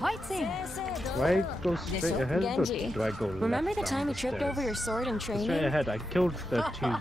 Do I go straight ahead or do I go left remember the time you tripped over your sword in Straight ahead. I killed the two.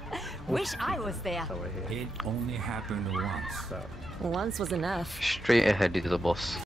Wish I was there. It only happened once. Once was enough. Straight ahead is the boss.